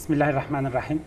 Bismillahirrahmanirrahim.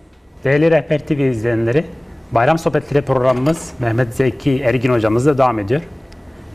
Değerli Rehber TV izleyenleri, Bayram Sohbetleri programımız Mehmet Zeki Ergin hocamızla devam ediyor.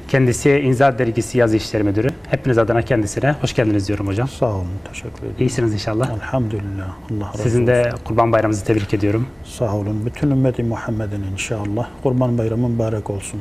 Kendisi İnzal Dergisi Yazı İşleri Müdürü. Hepiniz adına kendisine hoş geldiniz diyorum hocam. Sağ olun, teşekkür ederim. İyisiniz inşallah. Elhamdülillah. Allah razı Sizin olsun. de Kurban Bayramınızı tebrik ediyorum. Sağ olun. Bütün ümmeti Muhammed'in inşallah. Kurban bayramı mübarek olsun.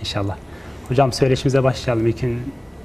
İnşallah. Hocam söyleşimize başlayalım. İlk gün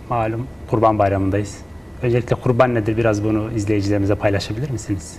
malum Kurban Bayramı'ndayız. Öncelikle kurban nedir? Biraz bunu izleyicilerimize paylaşabilir misiniz?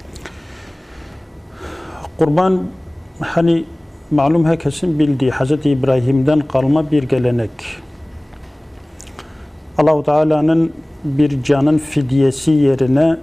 Kurban hani malum herkesin bildiği Hz. İbrahim'den kalma bir gelenek. Allahu Teala'nın bir canın fidyesi yerine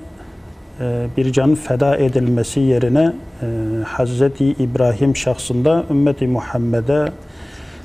e, bir canın feda edilmesi yerine e, Hz. İbrahim şahsında ümmeti Muhammed'e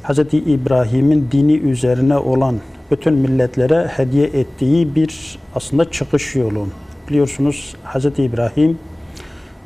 Hz. İbrahim'in dini üzerine olan bütün milletlere hediye ettiği bir aslında çıkış yolu. Biliyorsunuz Hz. İbrahim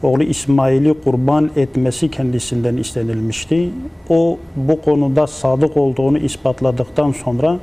oğlu İsmail'i kurban etmesi kendisinden istenilmişti. O bu konuda sadık olduğunu ispatladıktan sonra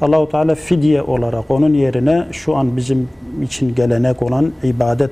Allahu Teala fidye olarak onun yerine şu an bizim için gelenek olan ibadet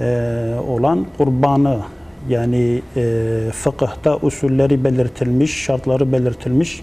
e, olan kurbanı yani e, fıkıhta usulleri belirtilmiş, şartları belirtilmiş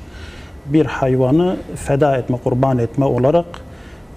bir hayvanı feda etme, kurban etme olarak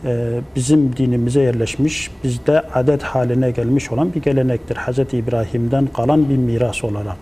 e, bizim dinimize yerleşmiş, bizde adet haline gelmiş olan bir gelenektir. Hz. İbrahim'den kalan bir miras olarak.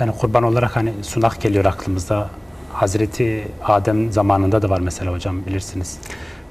Yani kurban olarak hani sunak geliyor aklımızda. Hazreti Adem zamanında da var mesela hocam bilirsiniz.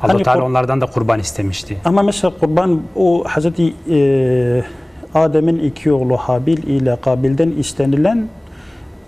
Allah Hani Teala onlardan da kurban istemişti. Ama mesela kurban o Hz. e, Adem'in iki oğlu Habil ile Kabil'den istenilen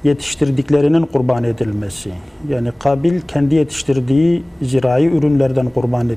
yetiştirdiklerinin kurban edilmesi. Yani Kabil kendi yetiştirdiği zirai ürünlerden kurban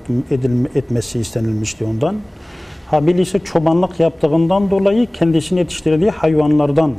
etmesi istenilmişti ondan. Habil ise çobanlık yaptığından dolayı kendisini yetiştirdiği hayvanlardan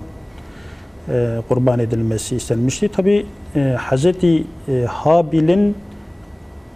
e, kurban edilmesi istenmişti. Tabi e, Hz. E, Habil'in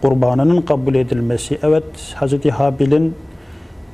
kurbanının kabul edilmesi, evet Hz. Habil'in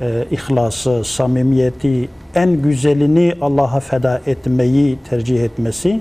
e, ihlası, samimiyeti, en güzelini Allah'a feda etmeyi tercih etmesi.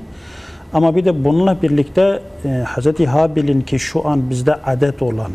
Ama bir de bununla birlikte e, Hz. Habil'in ki şu an bizde adet olan,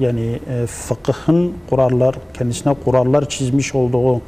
yani e, fıkıhın kurallar, kendisine kurallar çizmiş olduğu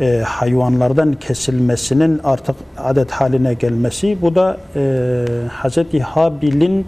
e, hayvanlardan kesilmesinin artık adet haline gelmesi, bu da e, Hz. Habil'in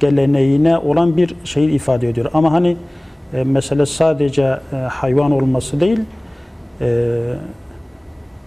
geleneğine olan bir şeyi ifade ediyor. Ama hani e, mesele sadece e, hayvan olması değil, e,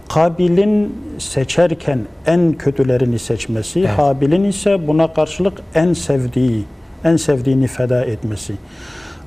Kabil'in seçerken en kötülerini seçmesi, Evet. Habil'in ise buna karşılık en sevdiği, en sevdiğini feda etmesi.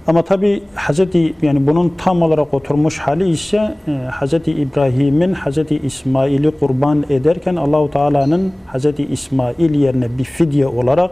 Ama tabi Hz. yani bunun tam olarak oturmuş hali ise e, Hz. İbrahim'in Hz. İsmail'i kurban ederken Allahu Teala'nın Hz. İsmail yerine bir fidye olarak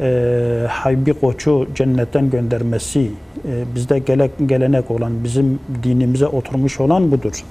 e, haybi koçu cennetten göndermesi e, bizde gele, gelenek olan, bizim dinimize oturmuş olan budur.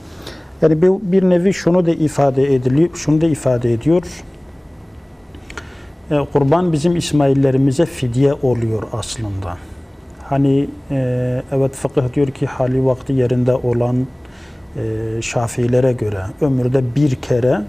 Yani bir, bir nevi şunu da ifade ediliyor, şunu da ifade ediyor. E, kurban bizim İsmaillerimize fidye oluyor aslında. Hani e, evet fıkıh diyor ki hali vakti yerinde olan e, Şafiilere göre ömürde bir kere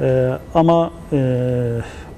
e, ama e,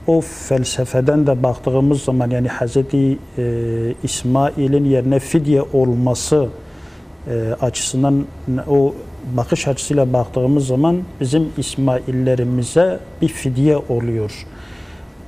o felsefeden de baktığımız zaman yani Hz. E, İsmail'in yerine fidye olması e, açısından o bakış açısıyla baktığımız zaman bizim İsmaillerimize bir fidye oluyor.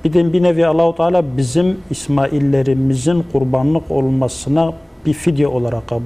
Bir de bir nevi Allahu Teala bizim İsmaillerimizin kurbanlık olmasına bir fidye olarak e,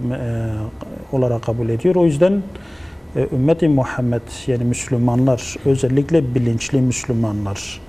olarak kabul ediyor. O yüzden e, ümmeti Muhammed yani Müslümanlar özellikle bilinçli Müslümanlar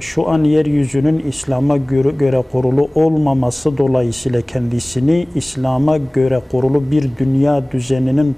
şu an yeryüzünün İslam'a göre, göre kurulu olmaması dolayısıyla kendisini İslam'a göre kurulu bir dünya düzeninin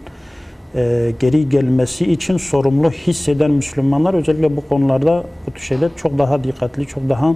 e, geri gelmesi için sorumlu hisseden Müslümanlar özellikle bu konularda bu tür şeyler çok daha dikkatli, çok daha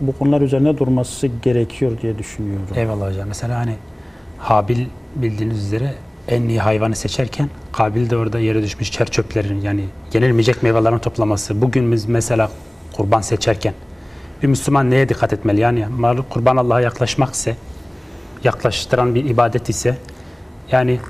bu konular üzerine durması gerekiyor diye düşünüyorum. Eyvallah hocam. Mesela hani Habil bildiğiniz üzere en iyi hayvanı seçerken Kabil de orada yere düşmüş çer çöplerin yani yenilmeyecek meyvelerin toplaması. Bugün biz mesela kurban seçerken bir Müslüman neye dikkat etmeli? Yani kurban Allah'a yaklaşmak ise yaklaştıran bir ibadet ise yani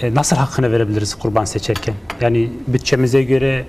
e, nasıl hakkını verebiliriz kurban seçerken? Yani bütçemize göre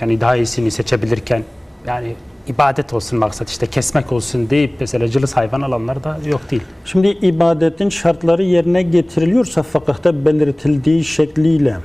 yani daha iyisini seçebilirken yani ibadet olsun maksat işte kesmek olsun deyip mesela cılız hayvan alanlar da yok değil. Şimdi ibadetin şartları yerine getiriliyorsa fıkıhta belirtildiği şekliyle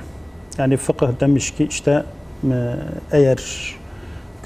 yani fıkıh demiş ki işte e, eğer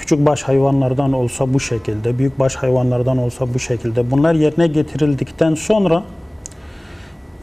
küçük baş hayvanlardan olsa bu şekilde, büyük baş hayvanlardan olsa bu şekilde bunlar yerine getirildikten sonra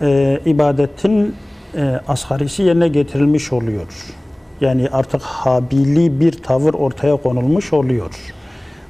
e, ibadetin e, asgarisi yerine getirilmiş oluyor. Yani artık Habili bir tavır ortaya konulmuş oluyor.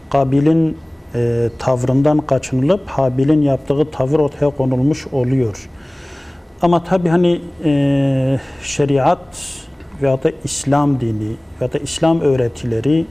Kabil'in e, tavrından kaçınılıp Habil'in yaptığı tavır ortaya konulmuş oluyor. Ama tabi hani e, şeriat veya da İslam dini veya da İslam öğretileri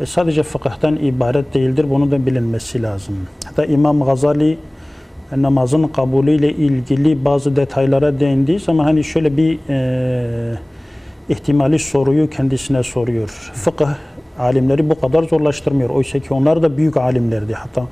e, sadece fıkıhtan ibaret değildir. Bunu da bilinmesi lazım. Hatta İmam Gazali e, namazın kabulüyle ilgili bazı detaylara değindiği zaman hani şöyle bir e, ihtimali soruyu kendisine soruyor. Fıkıh alimleri bu kadar zorlaştırmıyor. Oysa ki onlar da büyük alimlerdi. Hatta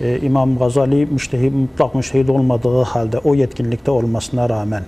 e, İmam Gazali müştehid, mutlak müştehid olmadığı halde o yetkinlikte olmasına rağmen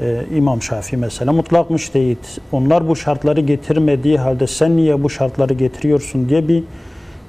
e, İmam Şafii mesela mutlak müştehit. Onlar bu şartları getirmediği halde sen niye bu şartları getiriyorsun diye bir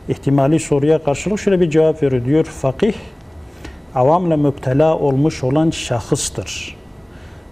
ihtimali soruya karşılık şöyle bir cevap veriyor. Diyor fakih avamla müptela olmuş olan şahıstır.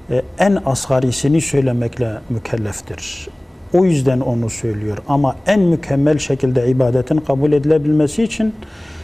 E, en asgarisini söylemekle mükelleftir. O yüzden onu söylüyor. Ama en mükemmel şekilde ibadetin kabul edilebilmesi için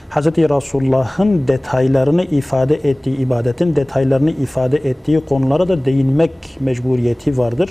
Hz. Resulullah'ın detaylarını ifade ettiği, ibadetin detaylarını ifade ettiği konulara da değinmek mecburiyeti vardır.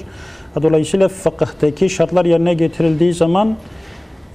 Dolayısıyla fıkıhtaki şartlar yerine getirildiği zaman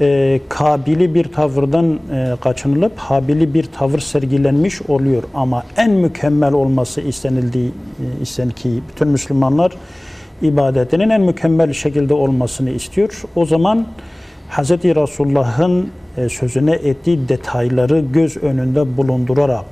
e, kabili bir tavırdan e, kaçınılıp habili bir tavır sergilenmiş oluyor. Ama en mükemmel olması istenildiği e, isten ki bütün Müslümanlar ibadetinin en mükemmel şekilde olmasını istiyor. O zaman Hz. Resulullah'ın e, sözüne ettiği detayları göz önünde bulundurarak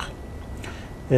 e,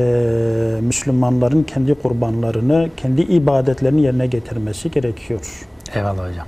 Müslümanların kendi kurbanlarını, kendi ibadetlerini yerine getirmesi gerekiyor. Eyvallah hocam.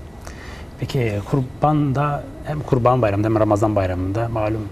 Peki kurban da hem kurban bayramında hem Ramazan bayramında malum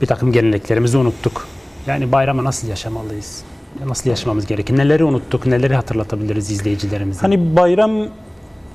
bir takım geleneklerimizi unuttuk. Yani bayramı nasıl yaşamalıyız? Nasıl yaşamamız gerekir? Neleri unuttuk? Neleri hatırlatabiliriz izleyicilerimize? Hani bayram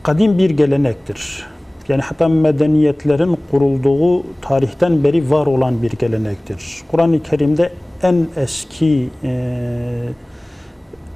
kadim bir gelenektir. Yani hatta medeniyetlerin kurulduğu tarihten beri var olan bir gelenektir. Kur'an-ı Kerim'de en eski e,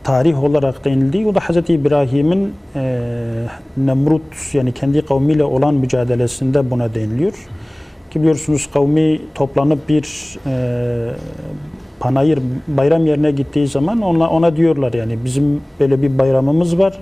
tarih olarak denildiği o da Hz. İbrahim'in e, Nemrut yani kendi kavmiyle olan mücadelesinde buna deniliyor. Ki biliyorsunuz kavmi toplanıp bir e, panayır bayram yerine gittiği zaman ona, ona diyorlar yani bizim böyle bir bayramımız var.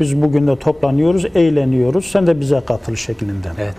Biz bugün de toplanıyoruz, eğleniyoruz. Sen de bize katıl şeklinde. Evet.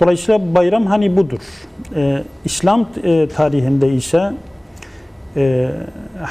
Dolayısıyla bayram hani budur. Ee, İslam e, tarihinde ise e,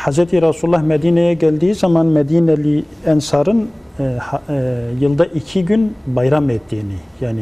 Hz. Resulullah Medine'ye geldiği zaman Medineli Ensar'ın e, e, yılda iki gün bayram ettiğini yani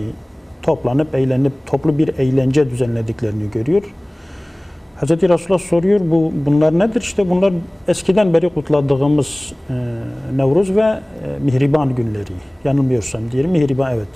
toplanıp eğlenip toplu bir eğlence düzenlediklerini görüyor. Hz. Resulullah soruyor bu bunlar nedir? İşte bunlar eskiden beri kutladığımız e, Nevruz ve e, Mihriban günleri. Yanılmıyorsam diyelim Mihriban evet.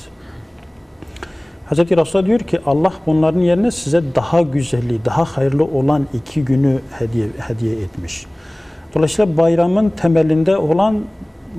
Hz. Resulullah diyor ki Allah bunların yerine size daha güzelliği, daha hayırlı olan iki günü hediye, hediye etmiş. Dolayısıyla bayramın temelinde olan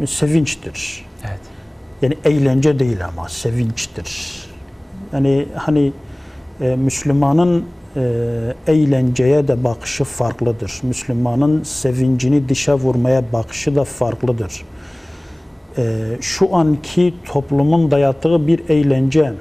sevinçtir. Evet. Yani eğlence değil ama sevinçtir. Yani hani e, Müslümanın eğlenceye de bakışı farklıdır. Müslümanın sevincini dışa vurmaya bakışı da farklıdır. E, şu anki toplumun dayattığı bir eğlence,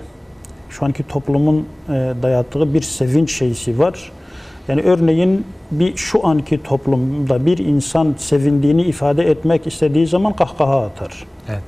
şu anki toplumun e, dayattığı bir sevinç şeysi var. Yani örneğin bir şu anki toplumda bir insan sevindiğini ifade etmek istediği zaman kahkaha atar. Evet.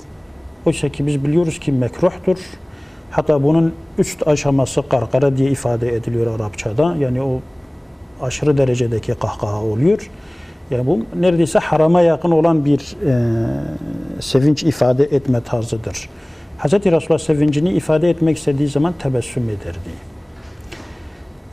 Oysa ki biz biliyoruz ki mekruhtur. Hatta bunun üst aşaması karkara diye ifade ediliyor Arapçada. Yani o aşırı derecedeki kahkaha oluyor. Yani bu neredeyse harama yakın olan bir e, sevinç ifade etme tarzıdır. Hz. Resulullah sevincini ifade etmek istediği zaman tebessüm ederdi.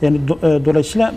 Yani do, e, dolayısıyla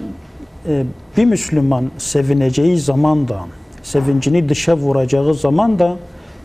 e, bir Müslüman sevineceği zaman da, sevincini dışa vuracağı zaman da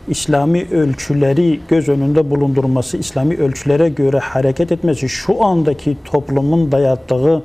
İslami ölçüleri göz önünde bulundurması, İslami ölçülere göre hareket etmesi, şu andaki toplumun dayattığı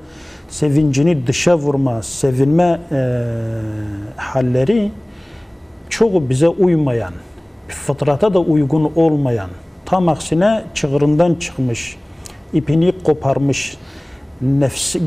sevincini dışa vurma, sevinme e, halleri çoğu bize uymayan, fıtrata da uygun olmayan, tam aksine çığırından çıkmış ipini koparmış, nefs, e,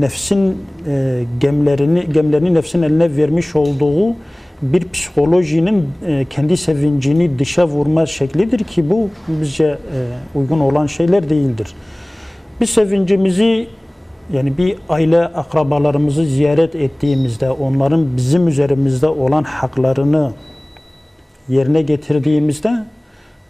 nefsin e, gemlerini gemlerini nefsin eline vermiş olduğu bir psikolojinin e, kendi sevincini dışa vurma şeklidir ki bu bizce e, uygun olan şeyler değildir. Biz sevincimizi yani bir aile akrabalarımızı ziyaret ettiğimizde onların bizim üzerimizde olan haklarını yerine getirdiğimizde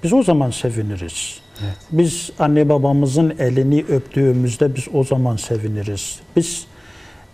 biz o zaman seviniriz. Evet. Biz anne babamızın elini öptüğümüzde biz o zaman seviniriz. Biz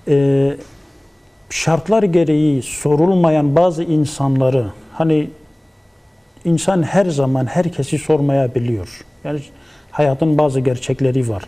e, şartlar gereği sorulmayan bazı insanları hani insan her zaman herkesi sormayabiliyor. Yani hayatın bazı gerçekleri var.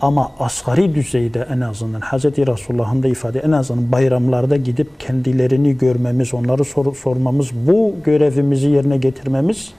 Ama asgari düzeyde en azından Hz. Resulullah'ın da ifade en azından bayramlarda gidip kendilerini görmemiz, onları sor, sormamız, bu görevimizi yerine getirmemiz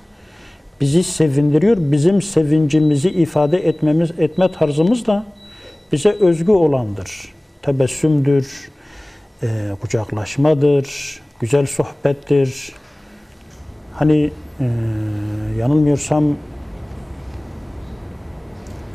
bizi sevindiriyor. Bizim sevincimizi ifade etmemiz, etme tarzımız da bize özgü olandır. Tebessümdür, e, kucaklaşmadır, güzel sohbettir. Hani e, yanılmıyorsam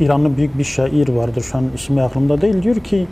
İranlı büyük bir şair vardır. Şu an ismi aklımda değil. Diyor ki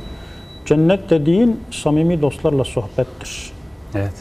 cennet dediğin samimi dostlarla sohbettir. Evet.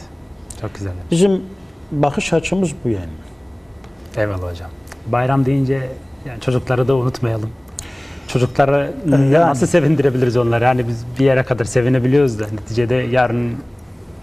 Çok güzel. Bizim bakış açımız bu yani. Eyvallah hocam. Bayram deyince yani çocukları da unutmayalım. Çocukları yani. nasıl sevindirebiliriz onları? Yani biz bir yere kadar sevinebiliyoruz da neticede yarın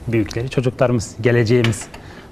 büyükleri çocuklarımız, geleceğimiz.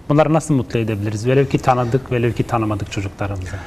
Bunları nasıl mutlu edebiliriz? Velev ki tanıdık, velev ki tanımadık çocuklarımıza.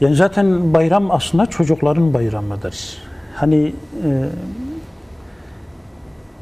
Yani zaten bayram aslında çocukların bayramıdır. Hani e,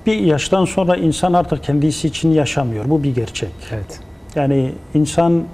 bir yaştan sonra insan artık kendisi için yaşamıyor. Bu bir gerçek. Evet. Yani insan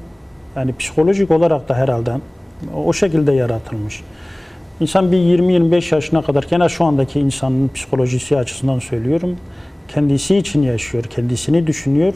yani psikolojik olarak da herhalde o şekilde yaratılmış. İnsan bir 20-25 yaşına kadar gene şu andaki insanın psikolojisi açısından söylüyorum. Kendisi için yaşıyor, kendisini düşünüyor.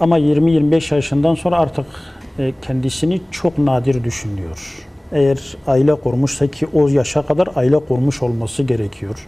Ama 20-25 yaşından sonra artık e, kendisini çok nadir düşünüyor. Eğer aile kurmuşsa ki o yaşa kadar aile kurmuş olması gerekiyor.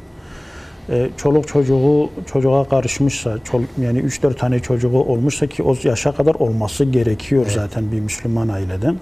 E, çoluk çocuğu çocuğa karışmışsa, yani 3-4 tane çocuğu olmuşsa ki o yaşa kadar olması gerekiyor zaten bir Müslüman ailede.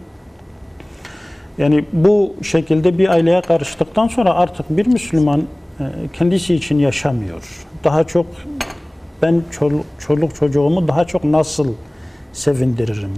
Yani bu şekilde bir aileye karıştıktan sonra artık bir Müslüman e, kendisi için yaşamıyor. Daha çok ben çoluk, çocuğumu daha çok nasıl sevindiririm?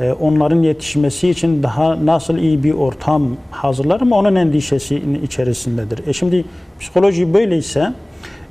E, onların yetişmesi için daha nasıl iyi bir ortam hazırlarım onun endişesinin içerisindedir. E şimdi psikoloji böyleyse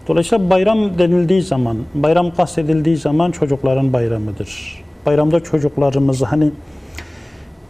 dolayısıyla bayram denildiği zaman, bayram kastedildiği zaman çocukların bayramıdır. Bayramda çocuklarımızı hani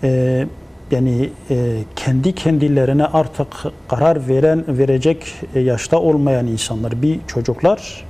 e, yani e, kendi kendilerine artık karar veren verecek e, yaşta olmayan insanlar bir çocuklar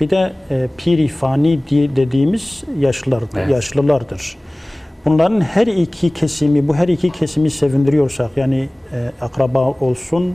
bir de e, piri fani diye dediğimiz yaşlılar Evet. yaşlılardır. Bunların her iki kesimi bu her iki kesimi sevindiriyorsak yani e, akraba olsun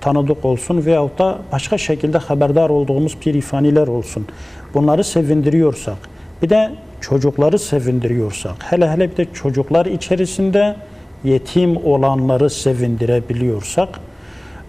tanıdık olsun veyahut da başka şekilde haberdar olduğumuz piri faniler olsun. Bunları sevindiriyorsak bir de çocukları sevindiriyorsak hele hele bir de çocuklar içerisinde yetim olanları sevindirebiliyorsak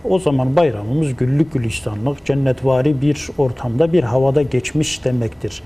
o zaman bayramımız güllük gülistanlık, cennetvari bir ortamda, bir havada geçmiş demektir.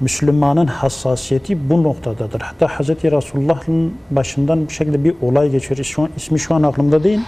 Müslümanın hassasiyeti bu noktadadır. Hatta Hz. Resulullah'ın başından bir şekilde bir olay geçiyor. Şu an, ismi şu an aklımda değil.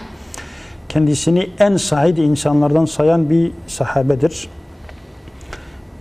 Kendisini en said insanlardan sayan bir sahabedir.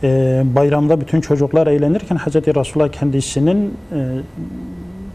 Ee, bayramda bütün çocuklar eğlenirken Hz. Resulullah kendisinin e,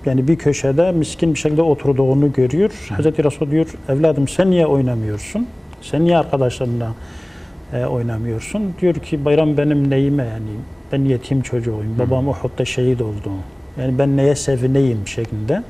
yani bir köşede miskin bir şekilde oturduğunu görüyor. Hazreti Resul diyor, evladım sen niye oynamıyorsun? Sen niye arkadaşlarınla e, oynamıyorsun? Diyor ki bayram benim neyime yani ben yetim çocuğuyum. Babam Uhud'da şehit oldu. Yani ben neye sevineyim şeklinde.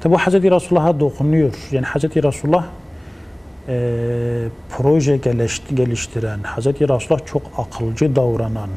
Tabi Hazreti Resulullah'a dokunuyor. Yani Hazreti Resulullah e, proje geliş- geliştiren, Hazreti Resulullah çok akılcı davranan,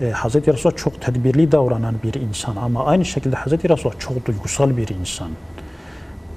e, Hz. Resulullah çok tedbirli davranan bir insan ama aynı şekilde Hz. Resulullah çok duygusal bir insan.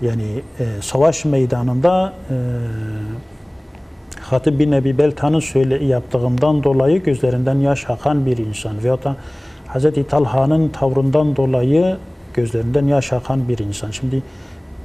Yani e, savaş meydanında e, Hatib bin Ebi Belta'nın söyle yaptığından dolayı gözlerinden yaş akan bir insan veyahut da Hz. Talha'nın tavrından dolayı gözlerinden yaş akan bir insan. Şimdi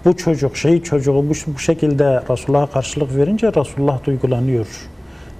bu çocuk, şey çocuğu bu, bu şekilde Resulullah'a karşılık verince Resulullah duygulanıyor.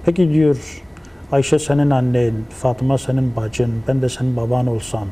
Peki diyor Ayşe senin annen, Fatıma senin bacın, ben de senin baban olsam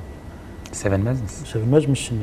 Sevinmez misin? sevilmez misin?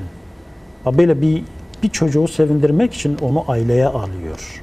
Böyle bir bir çocuğu sevindirmek için onu aileye alıyor.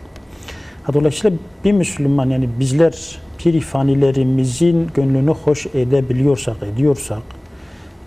Dolayısıyla bir Müslüman yani bizler pirifanilerimizin gönlünü hoş edebiliyorsak, ediyorsak,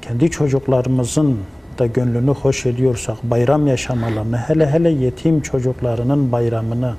kendi çocuklarımızın da gönlünü hoş ediyorsak, bayram yaşamalarını, hele hele yetim çocuklarının bayramını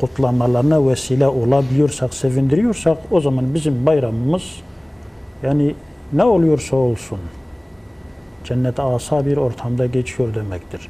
kutlamalarına vesile olabiliyorsak, sevindiriyorsak o zaman bizim bayramımız yani ne oluyorsa olsun cennet asa bir ortamda geçiyor demektir.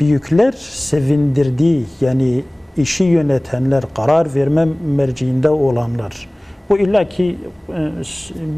Büyükler sevindirdiği yani işi yönetenler, karar verme merciinde olanlar. Bu illaki e,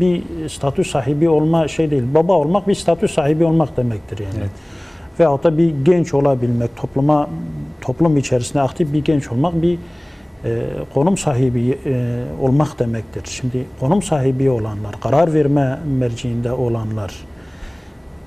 bir statü sahibi olma şey değil. Baba olmak bir statü sahibi olmak demektir yani. Evet. Veyahut da bir genç olabilmek, topluma toplum içerisinde aktif bir genç olmak bir e, konum sahibi e, olmak demektir. Şimdi konum sahibi olanlar, karar verme merciinde olanlar,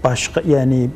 başka yani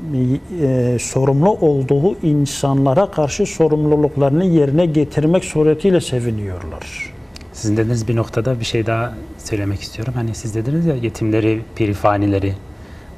e, sorumlu olduğu insanlara karşı sorumluluklarını yerine getirmek suretiyle seviniyorlar. Sizin dediğiniz bir noktada bir şey daha söylemek istiyorum. Hani siz dediniz ya yetimleri, pirifanileri.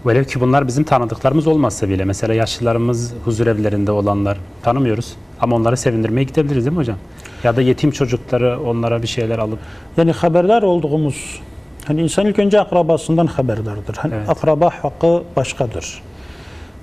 Velev ki bunlar bizim tanıdıklarımız olmazsa bile. Mesela yaşlılarımız huzur evlerinde olanlar tanımıyoruz. Ama onları sevindirmeye gidebiliriz değil mi hocam? Ya da yetim çocukları onlara bir şeyler alıp Yani haberdar olduğumuz, hani insan ilk önce akrabasından haberdardır. Hani Evet. akraba hakkı başkadır.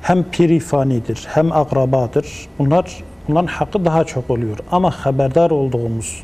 Hem pirifanidir, hem akrabadır. Bunlar bunların hakkı daha çok oluyor. Ama haberdar olduğumuz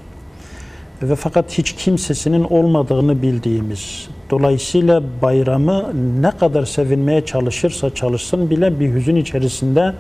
ve fakat hiç kimsesinin olmadığını bildiğimiz, dolayısıyla bayramı ne kadar sevinmeye çalışırsa çalışsın bile bir hüzün içerisinde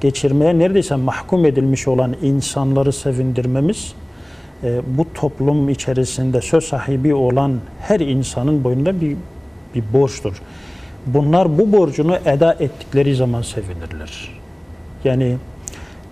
geçirmeye neredeyse mahkum edilmiş olan insanları sevindirmemiz e, bu toplum içerisinde söz sahibi olan her insanın boynunda bir, bir borçtur. Bunlar bu borcunu eda ettikleri zaman sevinirler. Yani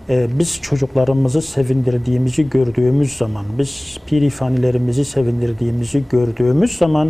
e, biz çocuklarımızı sevindirdiğimizi gördüğümüz zaman, biz pirifanilerimizi sevindirdiğimizi gördüğümüz zaman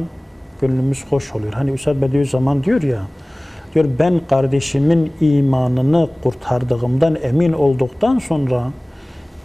gönlümüz hoş oluyor. Hani Üstad Bediüzzaman diyor ya, diyor ben kardeşimin imanını kurtardığımdan emin olduktan sonra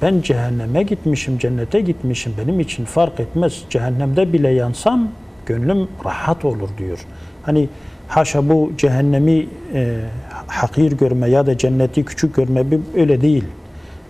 ben cehenneme gitmişim, cennete gitmişim. Benim için fark etmez. Cehennemde bile yansam gönlüm rahat olur diyor. Hani haşa bu cehennemi e, hakir görme ya da cenneti küçük görme bir- öyle değil.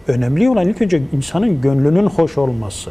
Önemli olan ilk önce insanın gönlünün hoş olması.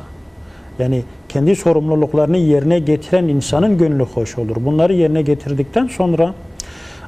Yani kendi sorumluluklarını yerine getiren insanın gönlü hoş olur. Bunları yerine getirdikten sonra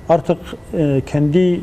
artık e, kendi e,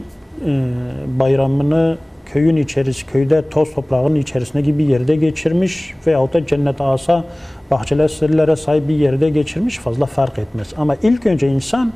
bayramını köyün içerisi, köyde toz toprağın içerisinde gibi bir yerde geçirmiş veyahut da cennet asa bahçeler sırlara sahip bir yerde geçirmiş fazla fark etmez. Ama ilk önce insan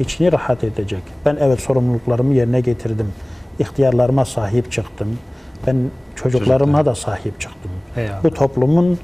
içini rahat edecek. Ben evet sorumluluklarımı yerine getirdim. İhtiyarlarıma sahip çıktım. Ben çocuklarıma da sahip çıktım. Eyvallah. Bu toplumun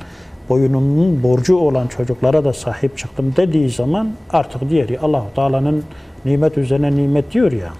boyununun borcu olan çocuklara da sahip çıktım dediği zaman artık diğeri Allahu Teala'nın nimet üzerine nimet diyor ya.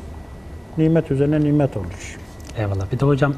Nimet üzerine nimet olur. Eyvallah. Bir de hocam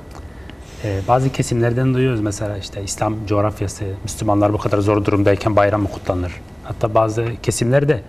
e, bazı kesimlerden duyuyoruz mesela işte İslam coğrafyası, Müslümanlar bu kadar zor durumdayken bayram mı kutlanır? Hatta bazı kesimlerde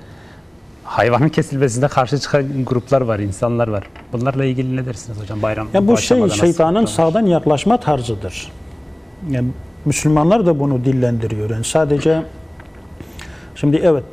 hayvanın kesilmesine karşı çıkan gruplar var, insanlar var. Bunlarla ilgili ne dersiniz hocam? Bayram Ya bu şey şeytanın sağdan yaklaşma tarzıdır. Yani Müslümanlar da bunu dillendiriyor. Yani sadece şimdi evet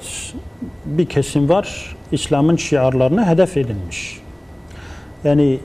bir kesim var İslam'ın şiarlarına hedef edilmiş. Yani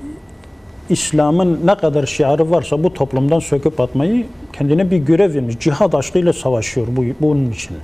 İslam'ın ne kadar şiarı varsa bu toplumdan söküp atmayı kendine bir görev vermiş. Cihad aşkıyla savaşıyor bu, bunun için.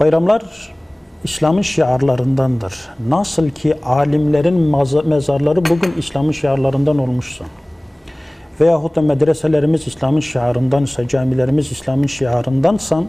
Bayramlar İslam'ın şiarlarındandır. Nasıl ki alimlerin mezarları bugün İslam'ın şiarlarından olmuşsa veyahut da medreselerimiz İslam'ın şiarındansa, camilerimiz İslam'ın şiarındansa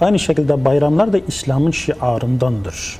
aynı şekilde bayramlar da İslam'ın şiarındandır.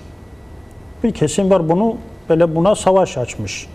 Bir kesim var bunu böyle buna savaş açmış.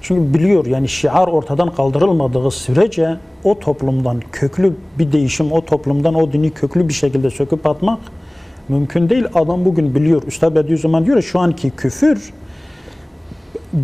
Çünkü biliyor yani şiar ortadan kaldırılmadığı sürece o toplumdan köklü bir değişim, o toplumdan o dini köklü bir şekilde söküp atmak mümkün değil. Adam bugün biliyor. Üstad Bediüzzaman diyor ya şu anki küfür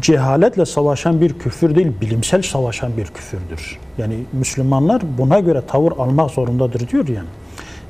cehaletle savaşan bir küfür değil, bilimsel savaşan bir küfürdür. Yani Müslümanlar buna göre tavır almak zorundadır diyor yani.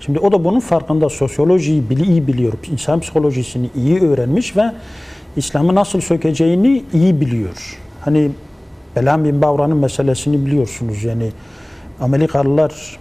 Şimdi o da bunun farkında sosyolojiyi iyi biliyor, insan psikolojisini iyi öğrenmiş ve İslam'ı nasıl sökeceğini iyi biliyor. Hani Belam bin Bavra'nın meselesini biliyorsunuz yani Amerikalılar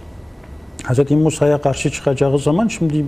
Hz. Musa'ya karşı çıkacağı zaman şimdi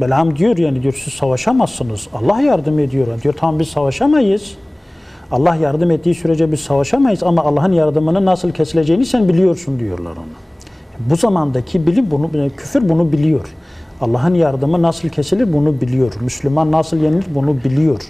Belam diyor yani diyor siz savaşamazsınız. Allah yardım ediyor. Diyor tamam biz savaşamayız. Allah yardım ettiği sürece biz savaşamayız ama Allah'ın yardımının nasıl kesileceğini sen biliyorsun diyorlar ona. Bu zamandaki bilim bunu küfür bunu biliyor. Allah'ın yardımı nasıl kesilir bunu biliyor. Müslüman nasıl yenilir bunu biliyor.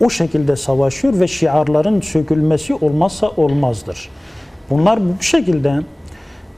O şekilde savaşıyor ve şiarların sökülmesi olmazsa olmazdır. Bunlar bu şekilde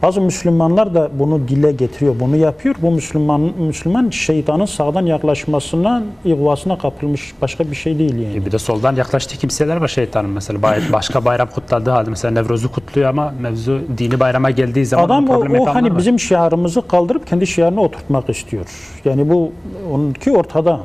bazı Müslümanlar da bunu dile getiriyor, bunu yapıyor. Bu Müslüman Müslüman şeytanın sağdan yaklaşmasına, ihvasına kapılmış başka bir şey değil yani. E bir de soldan yaklaştığı kimseler var şeytanın mesela. Başka bayram kutladığı halde mesela Nevroz'u kutluyor ama mevzu dini bayrama geldiği zaman Adam o, o hani var. bizim şiarımızı kaldırıp kendi şiarını oturtmak istiyor. Yani bu onunki ortada.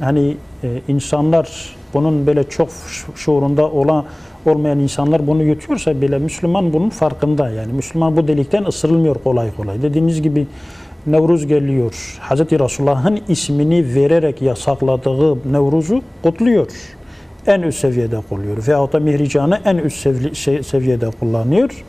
Hani e, insanlar bunun böyle çok şu- şuurunda olan olmayan insanlar bunu yutuyorsa bile Müslüman bunun farkında. Yani Müslüman bu delikten ısırılmıyor kolay kolay. Dediğiniz gibi Nevruz geliyor. Hz. Resulullah'ın ismini vererek yasakladığı Nevruz'u kutluyor. En üst seviyede kutluyor. Veyahut da mihricanı en üst şey- seviyede kullanıyor.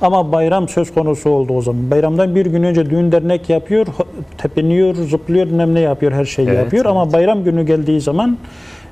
Ama bayram söz konusu oldu o zaman. Bayramdan bir gün önce düğün dernek yapıyor, tepiniyor, zıplıyor, bilmem ne yapıyor, her şeyi Evet, yapıyor. evet. Ama bayram günü geldiği zaman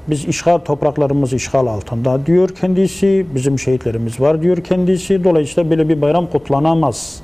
biz işgal topraklarımız işgal altında diyor kendisi. Bizim şehitlerimiz var diyor kendisi. Dolayısıyla böyle bir bayram kutlanamaz.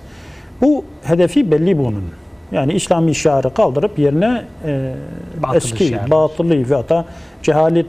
Bu hedefi belli bunun. Yani İslami şiarı kaldırıp yerine e, Batılı eski, şiarlar. batılı ve hatta cehalet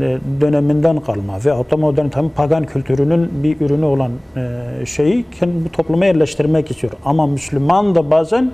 e, döneminden kalma ve hatta modern tam pagan kültürünün bir ürünü olan e, şeyi kendi bu topluma yerleştirmek istiyor. Ama Müslüman da bazen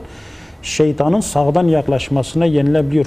şeytanın sağdan yaklaşmasına yenilebiliyor.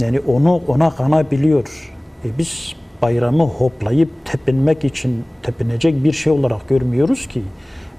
Yani onu ona kanabiliyor. E biz bayramı hoplayıp tepinmek için tepinecek bir şey olarak görmüyoruz ki.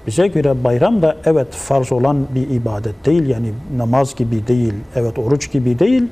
Bize göre bayram da evet farz olan bir ibadet değil. Yani namaz gibi değil, evet oruç gibi değil.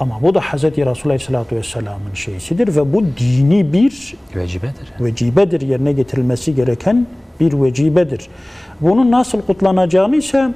Ama bu da Hz. Resulullah Aleyhisselatü Vesselam'ın şeysidir ve bu dini bir Vecibedir. vecibedir, yerine getirilmesi gereken bir vecibedir. Bunun nasıl kutlanacağını ise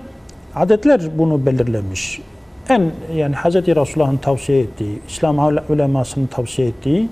adetler bunu belirlemiş. En yani Hz. Resulullah'ın tavsiye ettiği, İslam ulemasının tavsiye ettiği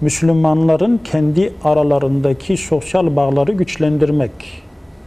Müslümanların kendi aralarındaki sosyal bağları güçlendirmek.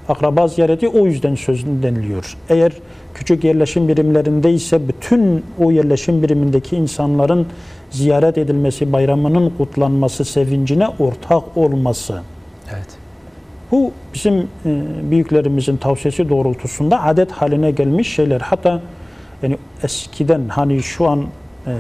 Akraba ziyareti o yüzden sözün deniliyor. Eğer küçük yerleşim birimlerinde ise bütün o yerleşim birimindeki insanların ziyaret edilmesi, bayramının kutlanması, sevincine ortak olması. Evet. Bu bizim e, büyüklerimizin tavsiyesi doğrultusunda adet haline gelmiş şeyler. Hatta yani eskiden hani şu an e,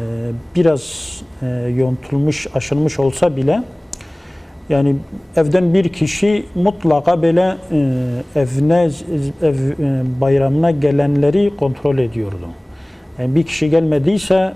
biraz e, yontulmuş, aşılmış olsa bile yani evden bir kişi mutlaka böyle e, evine ev e, bayramına gelenleri kontrol ediyordu. Yani bir kişi gelmediyse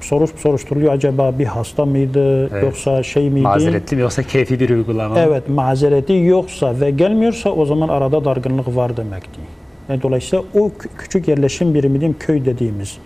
soruş soruşturuluyor acaba bir hasta mıydı Evet. yoksa şey miydi? Mazeretli mi yoksa keyfi bir uygulama mı? Evet, mazereti yoksa ve gelmiyorsa o zaman arada dargınlık var demekti. Yani dolayısıyla o kü- küçük yerleşim birimi diyeyim, köy dediğimiz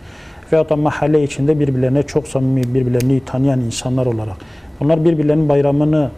veyahut da mahalle içinde birbirlerine çok samimi, birbirlerini tanıyan insanlar olarak bunlar birbirlerinin bayramını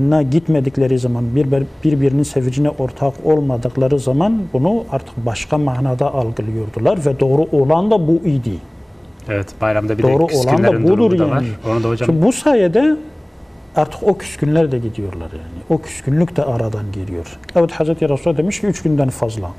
na gitmedikleri zaman, bir, birbirinin sevincine ortak olmadıkları zaman bunu artık başka manada algılıyordular ve doğru olan da bu idi. Evet bayramda bir Doğru de olan da budur durumu da var. yani. Onu da hocam Şimdi bu sayede artık o küskünler de gidiyorlar yani. O küskünlük de aradan geliyor. Evet Hazreti Resulullah demiş ki üç günden fazla.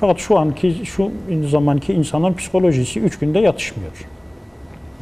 Fakat şu anki şu zamanki insanların psikolojisi üç günde yatışmıyor.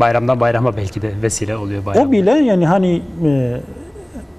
bayramdan bayrama belki de vesile oluyor bayram. O bile yani hani e,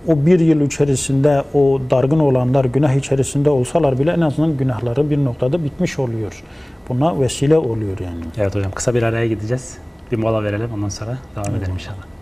o bir yıl içerisinde o dargın olanlar günah içerisinde olsalar bile en azından günahları bir noktada bitmiş oluyor. Buna vesile oluyor yani. Evet hocam kısa bir araya gideceğiz. Bir mola verelim ondan sonra devam edelim inşallah.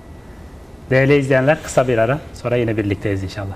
Değerli izleyenler kısa bir ara sonra yine birlikteyiz inşallah.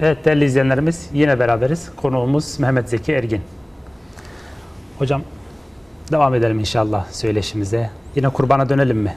Evet değerli izleyenlerimiz yine beraberiz. Konuğumuz Mehmet Zeki Ergin. Hocam devam edelim inşallah söyleşimize. Yine kurbana dönelim mi?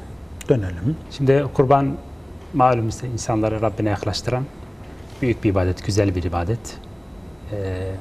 Dönelim. Şimdi kurban malum insanları Rabbine yaklaştıran büyük bir ibadet, güzel bir ibadet. Ee,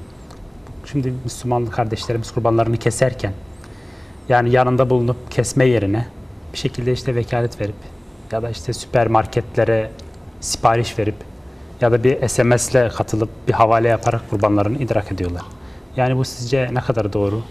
şimdi Müslüman kardeşlerimiz kurbanlarını keserken yani yanında bulunup kesme yerine bir şekilde işte vekalet verip ya da işte süpermarketlere sipariş verip ya da bir SMS'le katılıp bir havale yaparak kurbanlarını idrak ediyorlar. Yani bu sizce ne kadar doğru?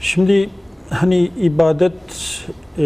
Şimdi hani ibadet e,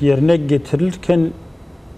yerine getirilirken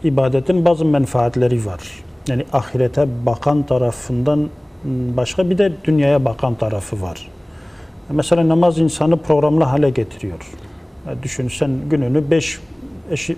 ibadetin bazı menfaatleri var. Yani ahirete bakan tarafından başka bir de dünyaya bakan tarafı var. Mesela namaz insanı programlı hale getiriyor. Düşün sen gününü beş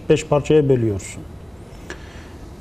beş parçaya bölüyorsun.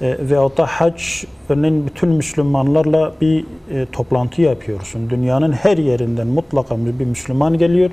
E, veyahut da hac örneğin bütün Müslümanlarla bir e, toplantı yapıyorsun. Dünyanın her yerinden mutlaka bir Müslüman geliyor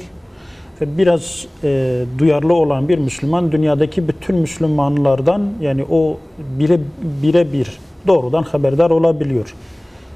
ve biraz e, duyarlı olan bir Müslüman dünyadaki bütün Müslümanlardan yani o bire bire bir doğrudan haberdar olabiliyor.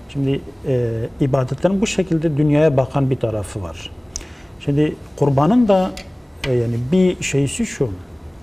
Şimdi e, ibadetlerin bu şekilde dünyaya bakan bir tarafı var. Şimdi kurbanın da yani bir şeysi şu.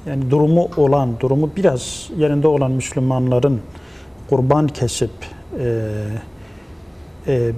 Yani durumu olan, durumu biraz yerinde olan Müslümanların kurban kesip e, e,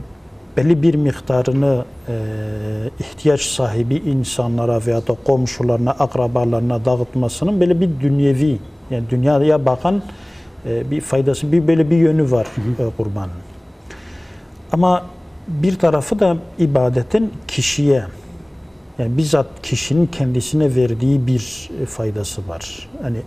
belli bir miktarını e, ihtiyaç sahibi insanlara veya da komşularına, akrabalarına dağıtmasının böyle bir dünyevi, yani dünyaya bakan e, bir faydası, bir böyle bir yönü var e, kurbanın. Ama bir tarafı da ibadetin kişiye, yani bizzat kişinin kendisine verdiği bir e, faydası var. Hani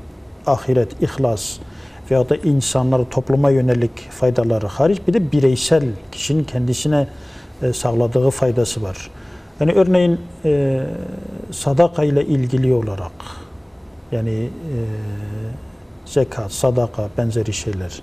ahiret, ihlas veya da insanları topluma yönelik faydaları hariç bir de bireysel kişinin kendisine e, sağladığı faydası var. Yani örneğin e, sadaka ile ilgili olarak yani e, zekat, sadaka benzeri şeyler.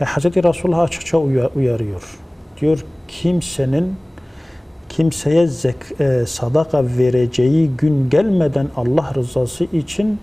E, Hz. Resulullah açıkça uya- uyarıyor. Diyor kimsenin kimseye zek, e, sadaka vereceği gün gelmeden Allah rızası için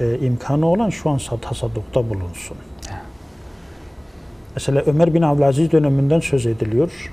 e, imkanı olan şu an sa- tasaddukta bulunsun. Mesela Ömer bin Abdülaziz döneminden söz ediliyor.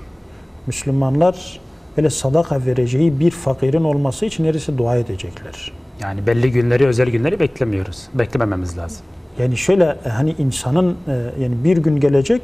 Müslümanlar böyle sadaka vereceği bir fakirin olması için neresi dua edecekler. Yani belli günleri, özel günleri beklemiyoruz. Beklemememiz lazım. Yani şöyle e, hani insanın e, yani bir gün gelecek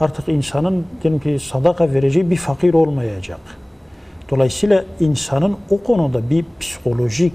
artık insanın diyelim ki sadaka vereceği bir fakir olmayacak. Dolayısıyla insanın o konuda bir psikolojik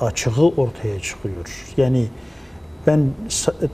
açığı ortaya çıkıyor. Yani ben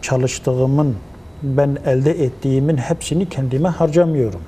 çalıştığımın, ben elde ettiğimin hepsini kendime harcamıyorum.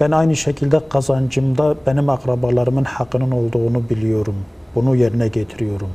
Ben aynı şekilde kazancımda benim akrabalarımın hakkının olduğunu biliyorum. Bunu yerine getiriyorum.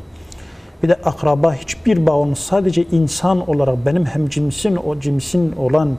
Bir de akraba hiçbir bağımız sadece insan olarak benim hem cimsin o cimsin olan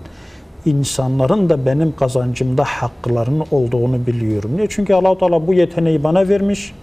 insanların da benim kazancımda haklarının olduğunu biliyorum. Niye? Çünkü Allah Teala bu yeteneği bana vermiş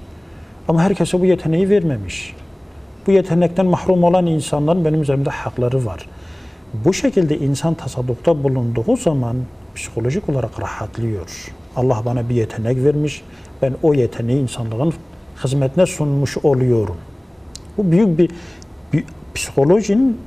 ama herkese bu yeteneği vermemiş. Bu yetenekten mahrum olan insanların benim üzerimde hakları var. Bu şekilde insan tasaddukta bulunduğu zaman psikolojik olarak rahatlıyor. Allah bana bir yetenek vermiş. Ben o yeteneği insanlığın hizmetine sunmuş oluyorum. Bu büyük bir, bir psikolojinin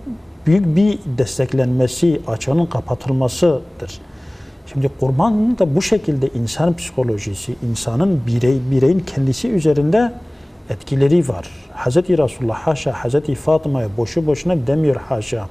büyük bir desteklenmesi, açığının kapatılmasıdır. Şimdi kurban da bu şekilde insan psikolojisi, insanın birey, bireyin kendisi üzerinde etkileri var. Hz. Resulullah haşa Hz. Fatıma'ya boşu boşuna demiyor haşa.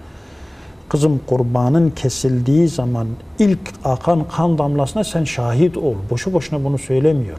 Kızım kurbanın kesildiği zaman ilk akan kan damlasına sen şahit ol. Boşu boşuna bunu söylemiyor.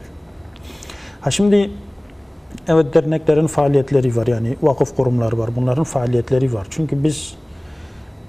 Ha şimdi Evet derneklerin faaliyetleri var yani vakıf kurumları var bunların faaliyetleri var. Çünkü biz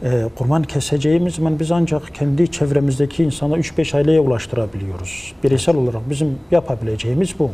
e, kurban keseceğimiz zaman biz ancak kendi çevremizdeki insana 3-5 aileye ulaştırabiliyoruz. Bireysel olarak bizim yapabileceğimiz bu.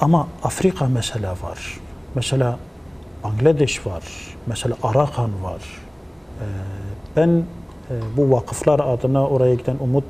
Ama Afrika mesela var. Mesela Bangladeş var. Mesela Arakan var. E, ben e, bu vakıflar adına oraya giden Umut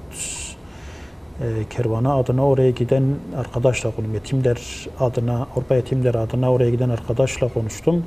e, kervanı adına oraya giden arkadaşla konuştum. Yetimler adına, Avrupa Yetimler adına oraya giden arkadaşla konuştum.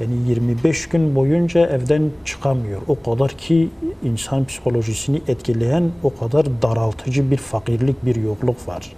Yani 25 gün boyunca evden çıkamıyor. O kadar ki insan psikolojisini etkileyen o kadar daraltıcı bir fakirlik, bir yokluk var.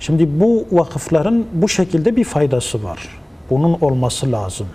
Şimdi bu vakıfların bu şekilde bir faydası var. Bunun olması lazım.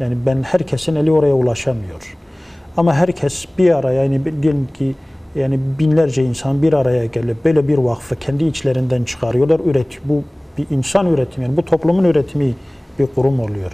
Yani ben herkesin eli oraya ulaşamıyor. Ama herkes bir araya yani diyelim ki yani binlerce insan bir araya gelip böyle bir vakfı kendi içlerinden çıkarıyorlar. Üret, bu bir insan üretimi, yani bu toplumun üretimi bir kurum oluyor.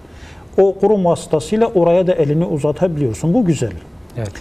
O kurum vasıtasıyla oraya da elini uzatabiliyorsun. Bu güzel. Evet.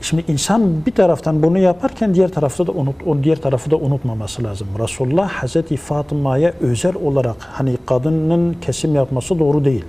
Şimdi insan bir taraftan bunu yaparken diğer tarafta da unut, o diğer tarafı da unutmaması lazım. Resulullah Hazreti Fatıma'ya özel olarak hani kadının kesim yapması doğru değil.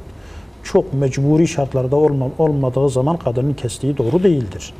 Çok mecburi şartlarda olma, olmadığı zaman kadının kestiği doğru değildir.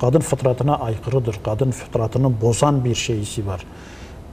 Kadın fıtratına aykırıdır. Kadın fıtratını bozan bir şeysi var.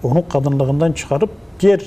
Onu kadınlığından çıkarıp diğer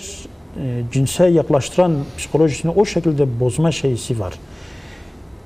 e, cinse yaklaştıran psikolojisini o şekilde bozma şeysi var.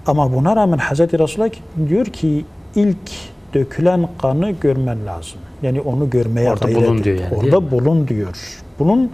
Ama buna rağmen Hz. Resulullah diyor ki ilk dökülen kanı görmen lazım. Yani onu görmeye Orada bulun diyor yani, Orada bulun diyor. Bunun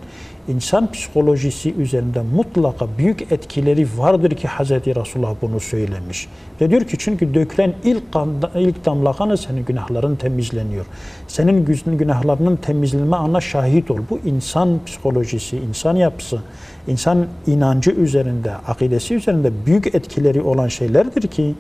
insan psikolojisi üzerinde mutlaka büyük etkileri vardır ki Hz. Resulullah bunu söylemiş. Ve diyor ki çünkü dökülen ilk, kan, ilk damla kanı senin günahların temizleniyor. Senin günahlarının temizlenme ana şahit ol. Bu insan psikolojisi, insan yapısı, insan inancı üzerinde, akidesi üzerinde büyük etkileri olan şeylerdir ki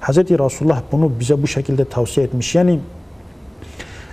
Hz. Resulullah bunu bize bu şekilde tavsiye etmiş. Yani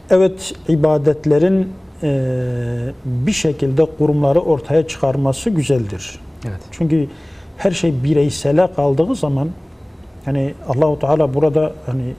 evet ibadetlerin bir şekilde kurumları ortaya çıkarması güzeldir. Evet. Çünkü her şey bireysele kaldığı zaman hani Allahu Teala burada hani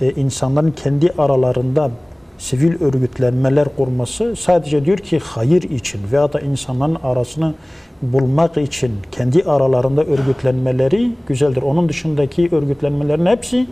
e, insanların kendi aralarında sivil örgütlenmeler kurması sadece diyor ki hayır için veya da insanların arasını bulmak için kendi aralarında örgütlenmeleri güzeldir. Onun dışındaki örgütlenmelerin hepsi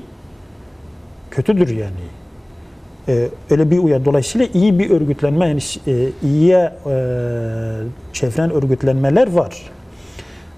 kötüdür yani. Ee, öyle bir uyar. Dolayısıyla iyi bir örgütlenme, yani e, iyiye e, çeviren örgütlenmeler var.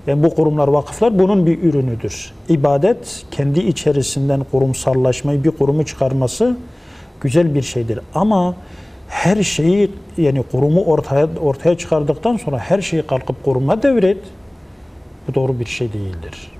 Yani bu kurumlar, vakıflar bunun bir ürünüdür. İbadet kendi içerisinden kurumsallaşmayı, bir kurumu çıkarması güzel bir şeydir. Ama her şeyi yani kurumu ortaya ortaya çıkardıktan sonra her şeyi kalkıp kuruma devret. Bu doğru bir şey değildir.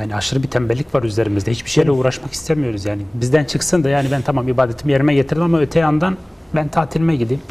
Yani aşırı bir tembellik var üzerimizde. Hiçbir şeyle uğraşmak istemiyoruz yani. Bizden çıksın da yani ben tamam ibadetimi yerime getirdim ama öte yandan ben tatilime gideyim.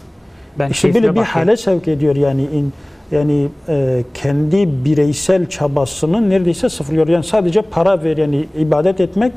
Ben İşte böyle bir bakayım. hale sevk ediyor yani in, yani e, kendi bireysel çabasını neredeyse sıfırlıyor. Yani sadece para ver yani ibadet etmek,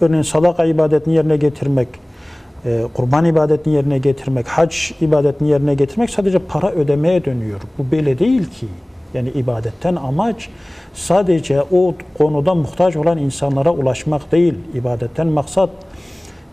örneğin sadaka ibadetini yerine getirmek, e, kurban ibadetini yerine getirmek, hac ibadetini yerine getirmek sadece para ödemeye dönüyor. Bu böyle değil ki. Yani ibadetten amaç sadece o konuda muhtaç olan insanlara ulaşmak değil. İbadetten maksat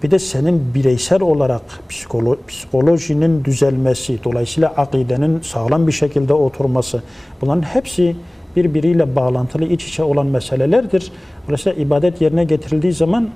bir de senin bireysel olarak psikolo- psikolojinin düzelmesi, dolayısıyla akidenin sağlam bir şekilde oturması. Bunların hepsi birbiriyle bağlantılı, iç içe olan meselelerdir. Dolayısıyla ibadet yerine getirildiği zaman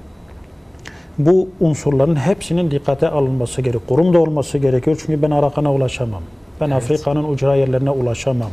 bu unsurların hepsinin dikkate alınması gerekiyor. Kurumda olması gerekiyor çünkü ben Arakan'a ulaşamam. Ben Afrika'nın ucra yerlerine ulaşamam.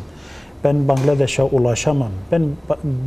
Ben Bangladeş'e ulaşamam. Ben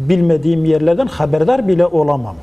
bilmediğim yerlerden haberdar bile olamam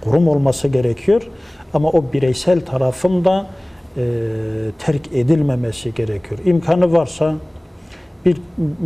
kurum olması gerekiyor. Ama o bireysel tarafın da e, terk edilmemesi gerekiyor. İmkanı varsa bir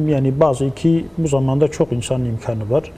yani bazı iki bu zamanda çok insan imkanı var.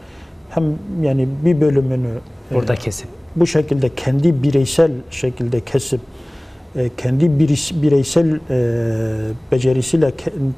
Hem yani bir bölümünü e, Burada kesip. bu şekilde kendi bireysel şekilde kesip e, kendi biris- bireysel e, becerisiyle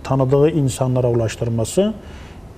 tanıdığı insanlara ulaştırması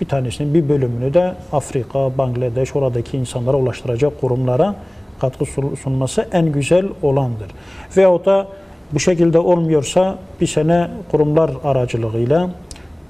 bir tanesinin bir bölümünü de Afrika, Bangladeş oradaki insanlara ulaştıracak kurumlara katkı sun- sunması en güzel olandır. Veyahut da bu şekilde olmuyorsa bir sene kurumlar aracılığıyla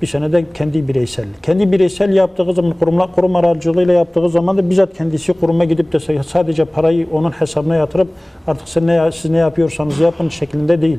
bir sene de kendi bireysel. Kendi bireysel yaptığı zaman kurumlar kurum aracılığıyla yaptığı zaman da bizzat kendisi kuruma gidip de sadece parayı onun hesabına yatırıp artık siz ne, siz ne yapıyorsanız yapın şeklinde değil.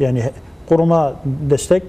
Yani kuruma destek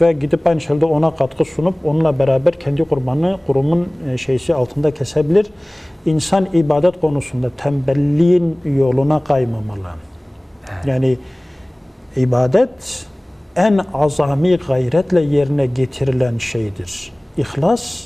ve gidip aynı şekilde ona katkı sunup onunla beraber kendi kurbanı kurumun e, şeysi altında kesebilir. İnsan ibadet konusunda tembelliğin yoluna kaymamalı. Yani ibadet en azami gayretle yerine getirilen şeydir. İhlas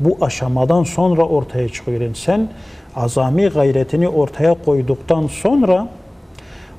bu aşamadan sonra ortaya çıkıyor. Yani sen azami gayretini ortaya koyduktan sonra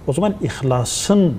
o zaman ihlasın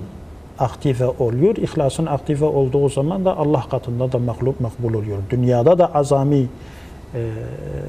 aktive oluyor. İhlasın aktive olduğu zaman da Allah katında da mahluk makbul oluyor. Dünyada da azami e,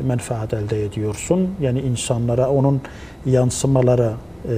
menfaat elde ediyorsun. Yani insanlara onun yansımaları e,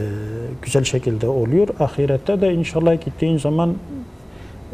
güzel şekilde oluyor. Ahirette de inşallah gittiğin zaman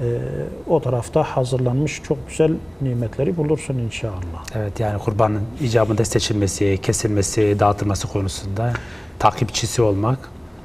e, o tarafta hazırlanmış çok güzel nimetleri bulursun inşallah. Evet yani kurbanın icabında seçilmesi, kesilmesi, dağıtılması konusunda takipçisi olmak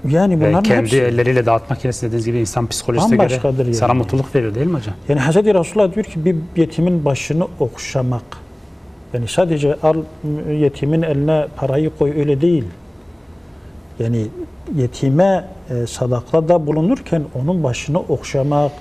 Yani ve bunların kendi hepsi elleriyle dağıtmak yine dediğiniz gibi insan psikolojisine göre yani. sana mutluluk veriyor değil mi hocam? Yani Hz. Resulullah diyor ki bir yetimin başını okşamak. Yani sadece al yetimin eline parayı koy öyle değil. Yani yetime e, sadakada bulunurken onun başını okşamak,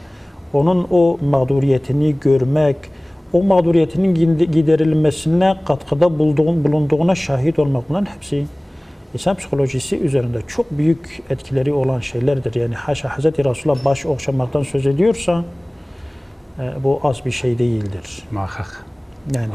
onun o mağduriyetini görmek, o mağduriyetinin gide- giderilmesine katkıda bulduğun, bulunduğuna şahit olmak bunların hepsi insan psikolojisi üzerinde çok büyük etkileri olan şeylerdir. Yani haşa Hz. Resulullah baş okşamaktan söz ediyorsa e, bu az bir şey değildir. Muhakkak. Yani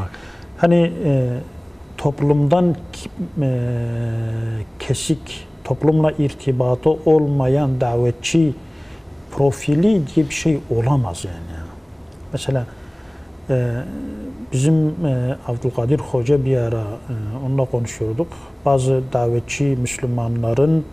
hani e, toplumdan e, kesik, toplumla irtibatı olmayan davetçi profili diye bir şey olamaz yani. Mesela e, bizim e, Abdülkadir Hoca bir ara e, onunla konuşuyorduk. Bazı davetçi Müslümanların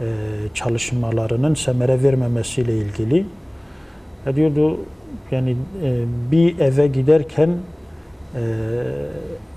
e, çalışmalarının semere vermemesiyle ilgili. Ya diyordu yani e, bir eve giderken e,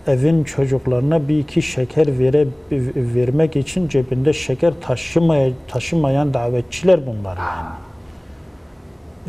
evin çocuklarına bir iki şeker vere, vermek için cebinde şeker taşımaya, taşımayan davetçiler bunlar yani.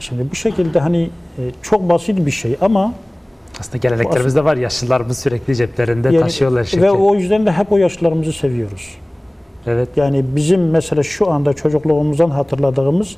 Şimdi bu şekilde hani e, çok basit bir şey ama Aslında geleneklerimizde var. Yaşlılarımız sürekli ceplerinde yani- taşıyorlar şeker. ve o yüzden de hep o yaşlarımızı seviyoruz. Evet. Yani bizim mesela şu anda çocukluğumuzdan hatırladığımız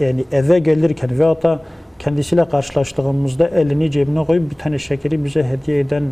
yani eve gelirken ve hatta kendisiyle karşılaştığımızda elini cebine koyup bir tane şekeri bize hediye eden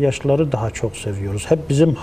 yaşlıları daha çok seviyoruz. Hep bizim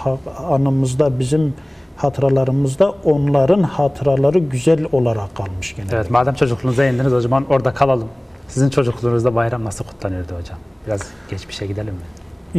anımızda, bizim hatıralarımızda onların hatıraları güzel olarak kalmış gene. Evet, madem çocukluğunuza indiniz o zaman orada kalalım. Sizin çocukluğunuzda bayram nasıl kutlanıyordu hocam? Biraz geçmişe gidelim mi?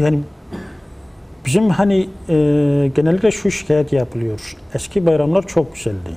Yani bizim hani e, genellikle şu şikayet yapılıyor. Eski bayramlar çok güzeldi.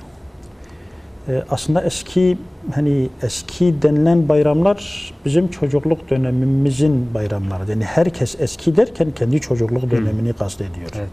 E, aslında eski hani eski denilen bayramlar bizim çocukluk dönemimizin bayramları. Yani herkes eski derken kendi çocukluk dönemini kastediyor. Evet.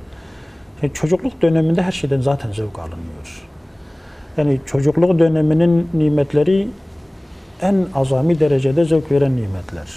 Yani çocukluk döneminde her şeyden zaten zevk alınıyor. Yani çocukluk döneminin nimetleri en azami derecede zevk veren nimetler.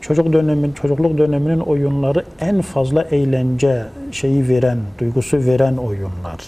Çocuk dönemin, çocukluk döneminin oyunları en fazla eğlence şeyi veren, duygusu veren oyunlar.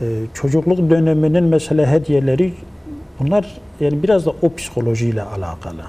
Ee, çocukluk döneminin mesela hediyeleri bunlar yani biraz da o psikolojiyle alakalı.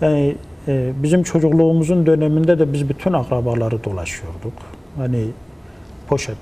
Yani e, bizim çocukluğumuzun döneminde de biz bütün akrabaları dolaşıyorduk. Hani poşet,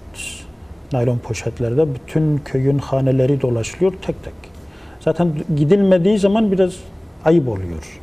naylon poşetlerde bütün köyün haneleri dolaşılıyor tek tek. Zaten gidilmediği zaman biraz ayıp oluyor.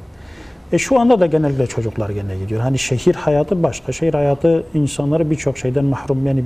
E şu anda da genellikle çocuklar gene gidiyor. Hani şehir hayatı başka. Şehir hayatı insanları birçok şeyden mahrum. Yani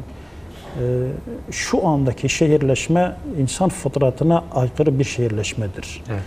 e, şu andaki şehirleşme insan fıtratına aykırı bir şehirleşmedir. Evet.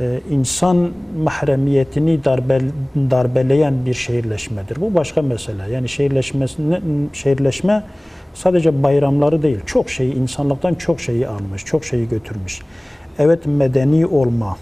E, insan mahremiyetini darbe, darbeleyen bir şehirleşmedir. Bu başka mesele. Yani şehirleşmesine, şehirleşme sadece bayramları değil, çok şeyi, insanlıktan çok şeyi almış, çok şeyi götürmüş. Evet medeni olma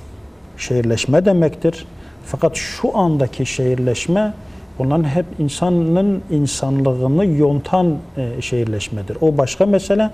şehirleşme demektir. Fakat şu andaki şehirleşme bunların hep insanın insanlığını yontan e, şehirleşmedir. O başka mesele.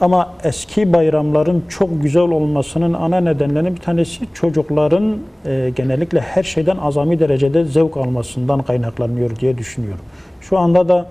Ama eski bayramların çok güzel olmasının ana nedenlerinin bir tanesi çocukların e, genellikle her şeyden azami derecede zevk almasından kaynaklanıyor diye düşünüyorum. Şu anda da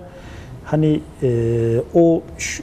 hani e, o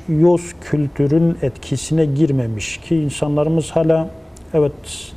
yoz kültürün etkisine girmemiş ki insanlarımız hala evet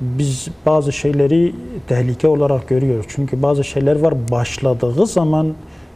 biz bazı şeyleri tehlike olarak görüyoruz. Çünkü bazı şeyler var başladığı zaman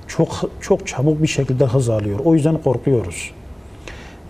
çok çok çabuk bir şekilde hız alıyor. O yüzden korkuyoruz.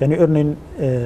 Yani örneğin e,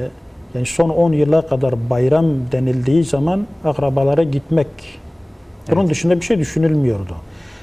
yani son 10 yıla kadar bayram denildiği zaman akrabalara gitmek. Bunun Evet. dışında bir şey düşünülmüyordu.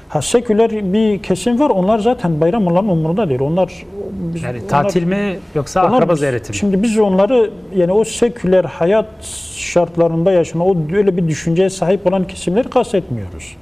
Ha seküler bir kesim var. Onlar zaten bayram onların umurunda değil. Onlar biz- Yani onlar- tatil mi yoksa onlar akraba ziyareti mi? Şimdi biz onları yani o seküler hayat şartlarında yaşanan o öyle bir düşünceye sahip olan kesimleri kastetmiyoruz.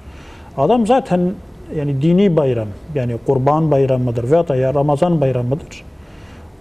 Adam zaten yani dini bayram yani kurban bayramıdır veya da ya Ramazan bayramıdır.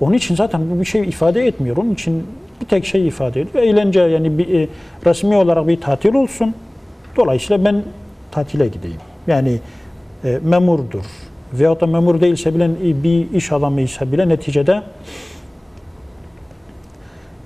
Onun için zaten bu bir şey ifade etmiyor. Onun için bir tek şey ifade ediyor. Eğlence yani bir e, resmi olarak bir tatil olsun. Dolayısıyla ben tatile gideyim. Yani e, memurdur. Veyahut da memur değilse bile e, bir iş adamıysa bile neticede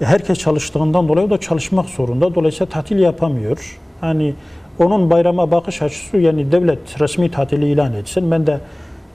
e, herkes çalıştığından dolayı o da çalışmak zorunda. Dolayısıyla tatil yapamıyor. Hani onun bayrama bakış açısı yani devlet resmi tatili ilan etsin. Ben de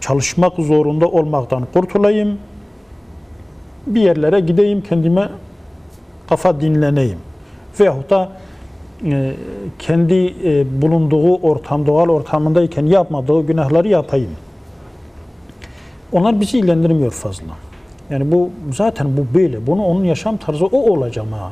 çalışmak zorunda olmaktan kurtulayım. Bir yerlere gideyim kendime kafa dinleneyim. Veyahut da e, kendi e, bulunduğu ortam, doğal ortamındayken yapmadığı günahları yapayım. Onlar bizi ilgilendirmiyor fazla. Yani bu zaten bu böyle. Bunu onun yaşam tarzı o olacak ama.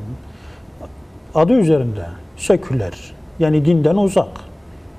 Adı üzerinde seküler. Yani dinden uzak.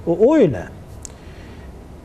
O, o öyle.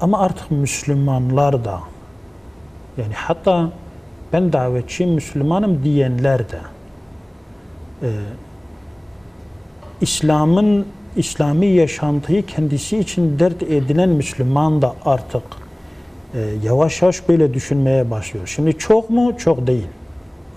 Ama artık Müslümanlar da yani hatta ben davetçiyim, Müslümanım diyenler de e, İslam'ın İslami yaşantıyı kendisi için dert edinen Müslüman da artık e, yavaş yavaş böyle düşünmeye başlıyor. Şimdi çok mu? Çok değil.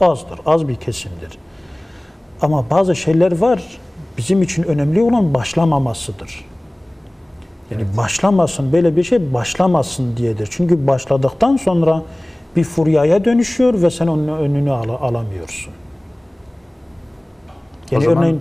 Azdır. Az bir kesimdir. Ama bazı şeyler var bizim için önemli olan başlamamasıdır. Yani başlamasın, böyle bir şey başlamasın diyedir. Çünkü başladıktan sonra bir furyaya dönüşüyor ve sen onun önünü al- alamıyorsun. Yani zaman- örneğin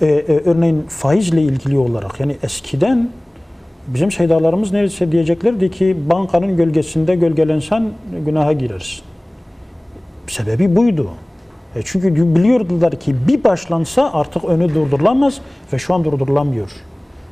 e, e, örneğin faizle ilgili olarak yani eskiden bizim şeydalarımız neredeyse diyeceklerdi ki bankanın gölgesinde gölgelensen günaha girersin. Sebebi buydu. E çünkü biliyordular ki bir başlansa artık önü durdurulamaz ve şu an durdurulamıyor.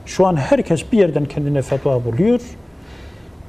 Şu an herkes bir yerden kendine fetva buluyor.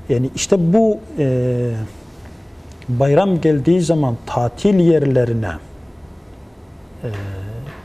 Yani işte bu e, bayram geldiği zaman tatil yerlerine e,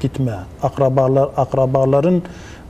gitme, akrabalar akrabaların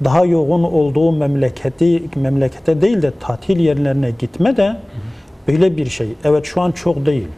daha yoğun olduğu memleketi memlekete değil de tatil yerlerine gitme de böyle bir şey. Evet şu an çok değil.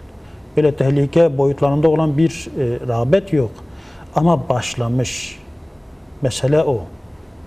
Böyle tehlike boyutlarında olan bir e, rağbet yok. Ama başlamış. Mesele o.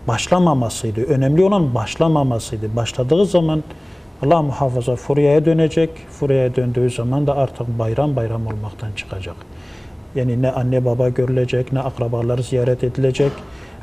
Başlamamasıydı. Önemli olan başlamamasıydı. Başladığı zaman Allah muhafaza furyaya dönecek. Furyaya döndüğü zaman da artık bayram bayram olmaktan çıkacak. Yani ne anne baba görülecek, ne akrabalar ziyaret edilecek.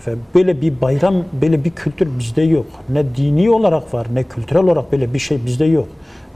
Ve böyle bir bayram, böyle bir kültür bizde yok. Ne dini olarak var, ne kültürel olarak böyle bir şey bizde yok.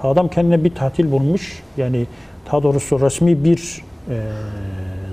Adam kendine bir tatil bulmuş. Yani daha doğrusu resmi bir e,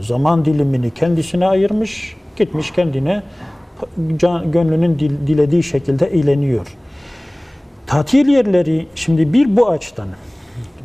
zaman dilimini kendisine ayırmış. Gitmiş kendine can, gönlünün dil- dilediği şekilde eğleniyor. Tatil yerleri şimdi bir bu açıdan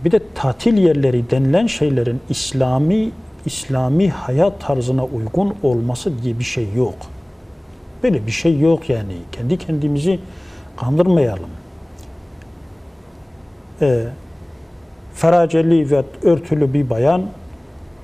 bir de tatil yerleri denilen şeylerin İslami İslami hayat tarzına uygun olması diye bir şey yok. Böyle bir şey yok yani. Kendi kendimizi kandırmayalım. Ee, feraceli ve örtülü bir bayan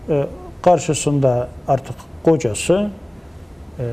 e, karşısında artık kocası e,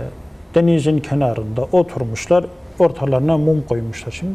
denizin kenarında oturmuşlar ortalarına mum koymuşlar. Şimdi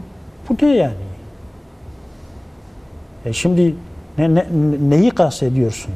bu ne yani? E şimdi ne, ne, neyi kastediyorsun?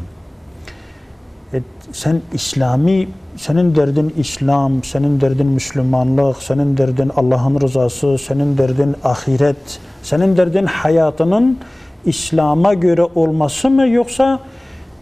E, sen İslami, senin derdin İslam, senin derdin Müslümanlık, senin derdin Allah'ın rızası, senin derdin ahiret, senin derdin hayatının İslam'a göre olması mı yoksa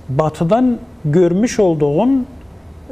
batıdan görmüş olduğun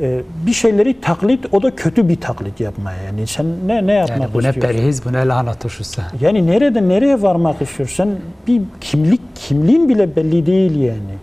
e, bir şeyleri taklit, o da kötü bir taklit yapmaya. Yani sen ne ne yapmak Yani bu ne istiyorsun? perhiz, bu ne lanet turşusu. Yani nereden nereye varmak istiyorsan bir kimlik kimliğin bile belli değil yani.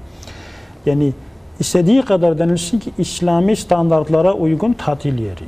Yani istediği kadar denilsin ki İslami standartlara uygun tatil yeri.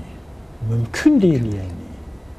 Mümkün değil yani.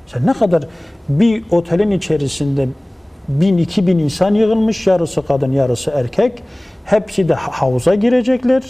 Sen ne kadar bir otelin içerisinde bin iki bin insan yığılmış yarısı kadın yarısı erkek hepsi de ha- havuza girecekler.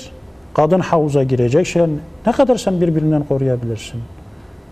Kadın havuza girecek. Şey, ne kadar sen birbirinden koruyabilirsin?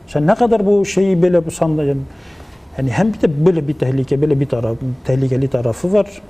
Sen ne kadar bu şeyi böyle bu sandalye yani hem bir de böyle bir tehlike, böyle bir taraf, tehlikeli tarafı var.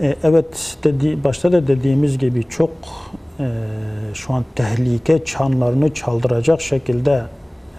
Ee, evet, dedi, başta da dediğimiz gibi çok e, şu an tehlike çanlarını çaldıracak şekilde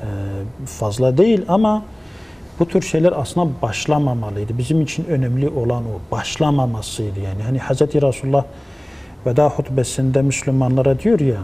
e, fazla değil ama bu tür şeyler aslında başlamamalıydı. Bizim için önemli olan o başlamamasıydı yani. Hani Hz. Resulullah veda hutbesinde Müslümanlara diyor ya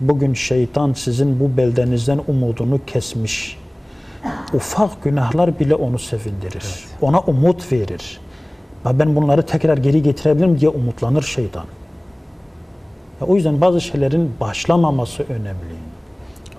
bugün şeytan sizin bu beldenizden umudunu kesmiş. Ufak günahlar bile onu sevindirir. Ona umut verir. Ben bunları tekrar geri getirebilirim diye umutlanır şeytan. O yüzden bazı şeylerin başlamaması önemli.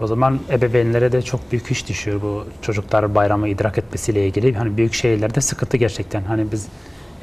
O zaman ebeveynlere de çok büyük iş düşüyor bu çocuklar bayramı idrak etmesiyle ilgili. Hani büyük şehirlerde sıkıntı gerçekten. Hani biz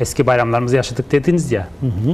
eski bayramlarımızı yaşadık dediniz ya.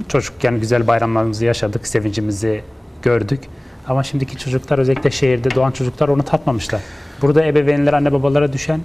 Çocukken güzel bayramlarımızı yaşadık, sevincimizi gördük. Ama şimdiki çocuklar özellikle şehirde doğan çocuklar onu tatmamışlar. Burada ebeveynler, anne babalara düşen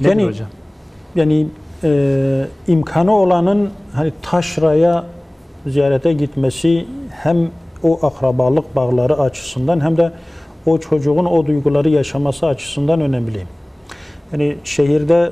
nedir Yani- hocam? Yani e, imkanı olanın hani taşraya ziyarete gitmesi hem o akrabalık bağları açısından hem de o çocuğun o duyguları yaşaması açısından önemli. Yani şehirde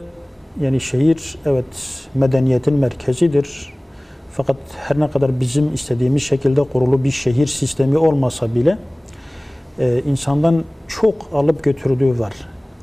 yani şehir evet medeniyetin merkezidir. Fakat her ne kadar bizim istediğimiz şekilde kurulu bir şehir sistemi olmasa bile e, insandan çok alıp götürdüğü var.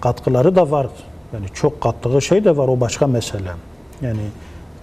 Katkıları da var. Yani çok kattığı şey de var o başka mesele. Yani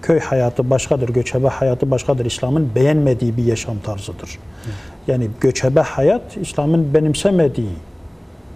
köy hayatı başkadır, göçebe hayatı başkadır. İslam'ın beğenmediği bir yaşam tarzıdır. Yani göçebe hayat İslam'ın benimsemediği,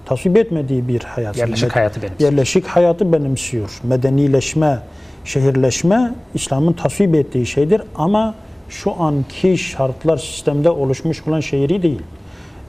tasvip etmediği bir hayat. Yerleşik hayatı benim. Yerleşik hayatı benimsiyor. Medenileşme, şehirleşme İslam'ın tasvip ettiği şeydir ama şu anki şartlar sistemde oluşmuş olan şehri değil.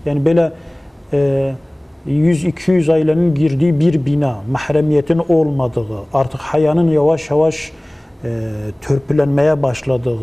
Yani böyle e, 100-200 ailenin girdiği bir bina, mahremiyetin olmadığı, artık hayanın yavaş yavaş e, törpülenmeye başladığı,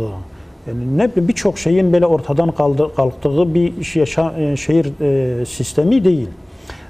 yani ne birçok şeyin böyle ortadan kaldı, kalktığı bir yaşa, e, şehir e, sistemi değil.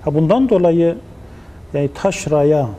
Ha bundan dolayı yani taşraya,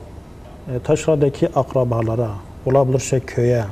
e, taşradaki akrabalara, olabilirse köye,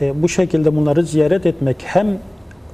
e, bu şekilde bunları ziyaret etmek hem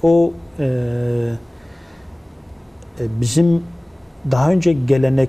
o e, e, bizim daha önce gelenek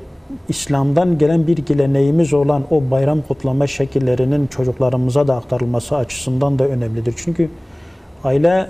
İslam'dan gelen bir geleneğimiz olan o bayram kutlama şekillerinin çocuklarımıza da aktarılması açısından da önemlidir. Çünkü aile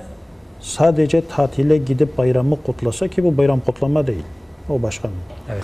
sadece tatile gidip bayramı kutlasa ki bu bayram kutlama değil. O başka mı? Evet.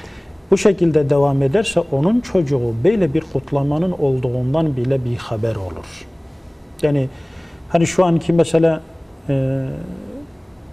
Bu şekilde devam ederse onun çocuğu böyle bir kutlamanın olduğundan bile bir haber olur. Yani hani şu anki mesela e,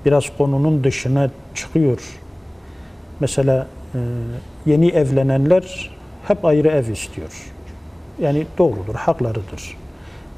biraz konunun dışına çıkıyor. Mesela e, yeni evlenenler hep ayrı ev istiyor. Yani doğrudur, haklarıdır.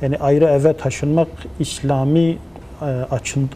Yani ayrı eve taşınmak İslami e,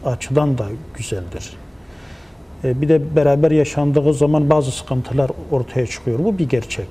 açıdan da güzeldir. E, Bir de beraber yaşandığı zaman bazı sıkıntılar ortaya çıkıyor. Bu bir gerçek.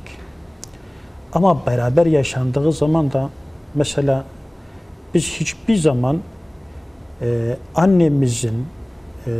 Ama beraber yaşandığı zaman da mesela biz hiçbir zaman e, annemizin e,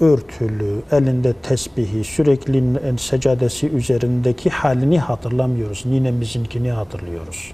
örtülü, elinde tesbihi, sürekli secadesi üzerindeki halini hatırlamıyoruz. Ninemizinkini hatırlıyoruz.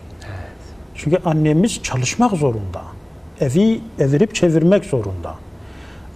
Çünkü annemiz çalışmak zorunda. Evi evirip çevirmek zorunda.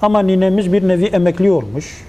Ama ninemiz bir nevi emekli olmuş.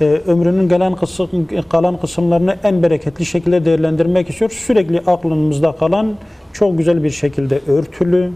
Ee, ömrünün gelen kısım, kalan kısımlarını en bereketli şekilde değerlendirmek istiyor. Sürekli aklımızda kalan çok güzel bir şekilde örtülü,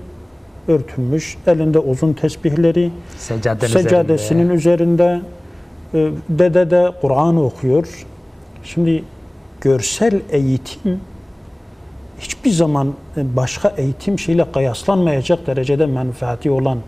örtülmüş, elinde uzun tesbihleri, Seccadenin seccadesinin üzerinde, e, dede de Kur'an okuyor. Şimdi görsel eğitim hiçbir zaman başka eğitim şeyle kıyaslanmayacak derecede menfaati olan,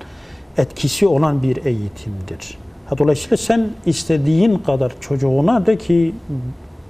etkisi olan bir eğitimdir. Dolayısıyla sen istediğin kadar çocuğuna de ki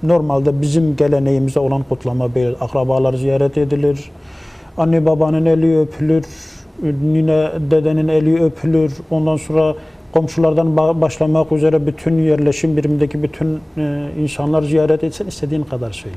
normalde bizim geleneğimizde olan kutlama böyle akrabalar ziyaret edilir. Anne babanın eli öpülür, nine dedenin eli öpülür. Ondan sonra komşulardan ba- başlamak üzere bütün yerleşim birimindeki bütün e, insanlar ziyaret etsen istediğin kadar söyle.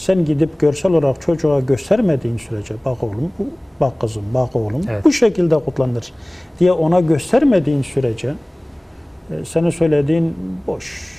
Sen gidip görsel olarak çocuğa göstermediğin sürece bak oğlum, bak kızım, bak oğlum Evet. bu şekilde kutlanır diye ona göstermediğin sürece e, senin söylediğin boş.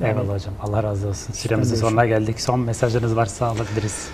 Yani Eyvallah hocam. Allah razı olsun. Süremizin sonuna geldik. Son mesajınız varsa alabiliriz.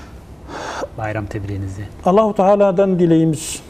Bayram tebriğinizi. Allahu Teala'dan dileğimiz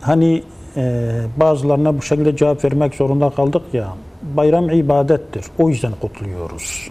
hani e, bazılarına bu şekilde cevap vermek zorunda kaldık ya bayram ibadettir. O yüzden kutluyoruz.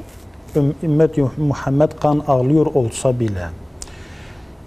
Üm- Ümmet Muhammed kan ağlıyor olsa bile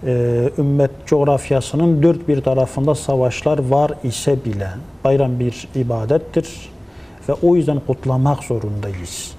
e, ümmet coğrafyasının dört bir tarafında savaşlar var ise bile bayram bir ibadettir ve o yüzden kutlamak zorundayız.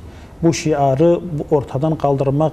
Bu şiarı ortadan kaldırmak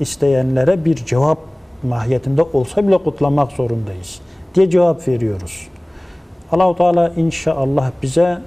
isteyenlere bir cevap mahiyetinde olsa bile kutlamak zorundayız diye cevap veriyoruz. Allahu Teala inşallah bize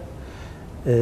eee,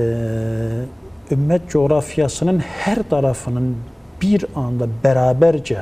ümmet coğrafyasının her tarafının bir anda beraberce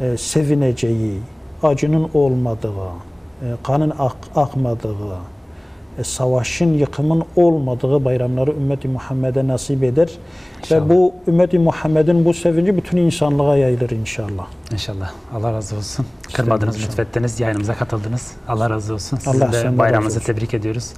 e, sevineceği, acının olmadığı, e, kanın ak- akmadığı, e, savaşın, yıkımın olmadığı bayramları ümmeti Muhammed'e nasip eder. İnşallah. Ve bu ümmeti Muhammed'in bu sevinci bütün insanlığa yayılır inşallah. İnşallah. Allah razı olsun. Kırmadınız, inşallah. lütfettiniz, yayınımıza katıldınız. Allah razı olsun. Sizin Allah de bayramınızı tebrik ediyoruz.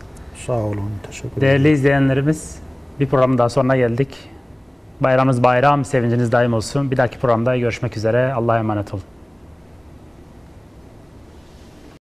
Sağ olun, teşekkür ederim. Değerli izleyenlerimiz, bir programın daha sonuna geldik. Bayramınız bayram, sevinciniz daim olsun. Bir dahaki programda görüşmek üzere. Allah'a emanet olun.